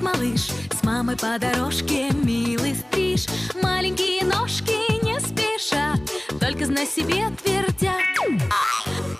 Малыш. С мамой по дорожке милый стриж Маленькие ножки не спешат Только знай себе твердят.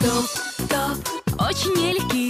Топ, топ, очень нелегки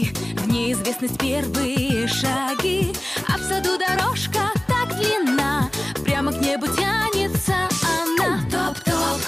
Неизвестность первые шаги. А в саду дорожка так длинна. Прямо к небу тянется она. Топ, топ,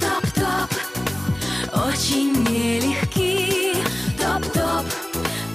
топ, топ Очень нелегки Топ, топ,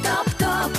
топ, топ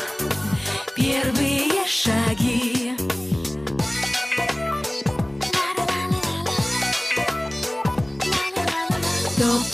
Первые шаги. Топ, топ, скоро подрастешь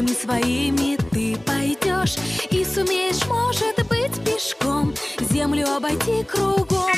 Ножками своими ты пойдешь. И сумеешь, может быть, пешком Землю обойти кругом.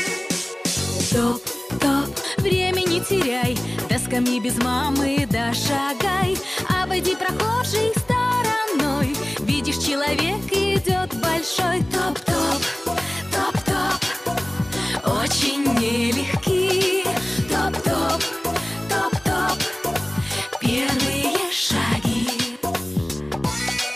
Топ, топ, время не теряй. До скамьи без мамы дошагай. Обойди прохожей стороной. Видишь, человек идет большой. Топ-топ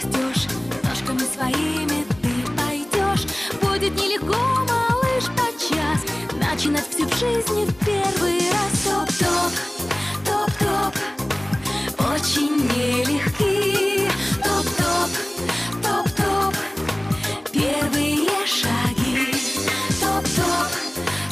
подрастешь, ножками своими ты пойдешь. Будет нелегко, малыш, подчас начинать всю жизнь в первый раз. Топ-топ, топ-топ, очень нелегки. Топ-топ, топ-топ, первые шаги. Топ-топ,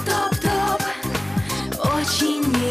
топ-топ, очень нелегки.